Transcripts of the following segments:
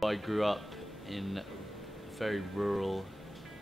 I grew up in a very rural,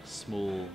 small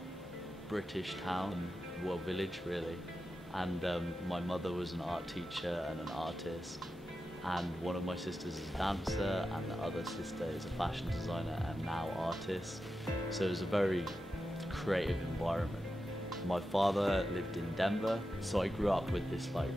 British town, well village really, and um, my mother was an art teacher and an artist, and one of my sisters is a dancer, and the other sister is a fashion designer and now artist. So it was a very creative environment. My father lived in Denver, so I grew up with this like,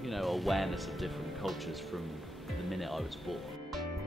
you know, awareness of different cultures from the minute I was born.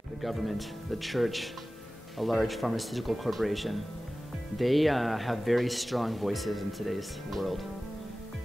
The government, the church, a large pharmaceutical corporation, they uh, have very strong voices in today's world.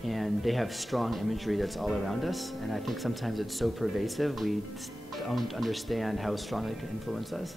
And they have strong imagery that's all around us. And I think sometimes it's so pervasive, we don't understand how strongly it can influence us.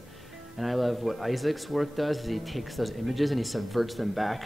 And I love what Isaac's work does, is he takes those images and he subverts them back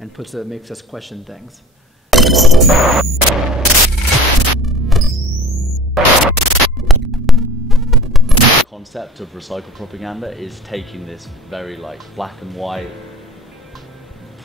and puts it, makes us question things. Concept of recycle propaganda is taking this very like black and white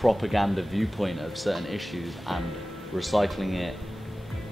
propaganda viewpoint of certain issues and recycling it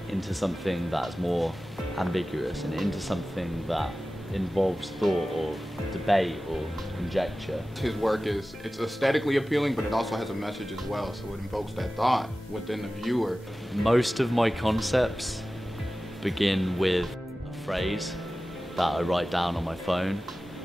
into something that's more ambiguous and into something that involves thought or debate or conjecture. His work is it's aesthetically appealing, but it also has a message as well, so it invokes that thought within the viewer. Most of my concepts begin with a phrase that I write down on my phone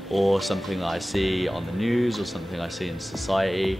or something that I see on the news or something I see in society.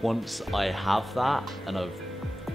Once I have that and I've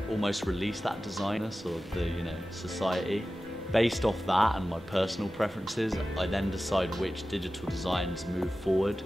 almost released that designers or the you know society, based off that and my personal preferences, I then decide which digital designs move forward.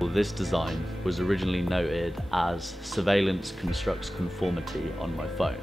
Well, this design was originally noted as surveillance constructs conformity on my phone.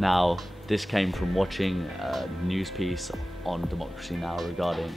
Now, this came from watching a news piece on Democracy Now! regarding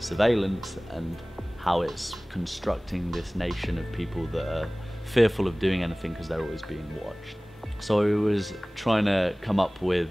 surveillance and how it's constructing this nation of people that are fearful of doing anything because they're always being watched. So I was trying to come up with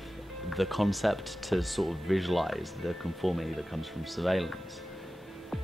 the concept to sort of visualize the conformity that comes from surveillance.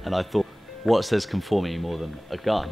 And I thought, what says conformity more than a gun?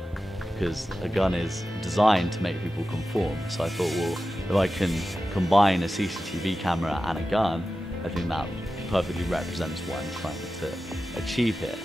Because a gun is designed to make people conform. So I thought, well, if I can combine a CCTV camera and a gun, I think that perfectly represents what I'm trying to achieve here.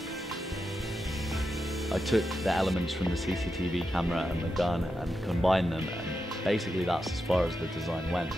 I took the elements from the CCTV camera and the gun and combined them and basically that's as far as the design went.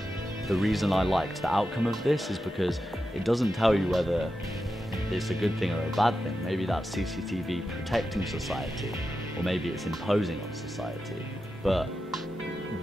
The reason I liked the outcome of this is because it doesn't tell you whether it's a good thing or a bad thing. Maybe that's CCTV protecting society or maybe it's imposing on society. But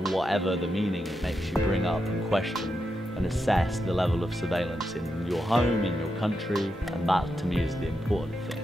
whatever the meaning, it makes you bring up and question and assess the level of surveillance in your home, in your country, and that to me is the important thing.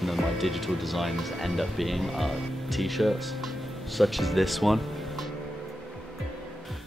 And then my digital designs end up being uh, t-shirts, such as this one.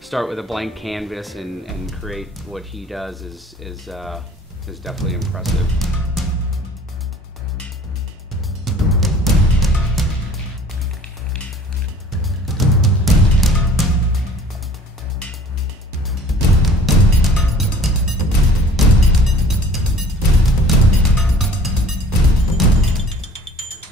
Start with a blank canvas and, and create what he does is, is, uh, is definitely impressive.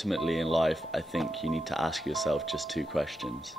Ultimately in life, I think you need to ask yourself just two questions.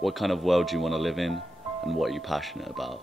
What kind of world do you want to live in, and what are you passionate about?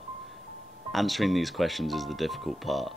Answering these questions is the difficult part.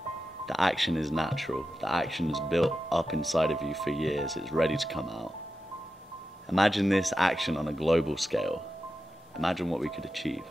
The action is natural, the action is built up inside of you for years, it's ready to come out. Imagine this action on a global scale. Imagine what we could achieve.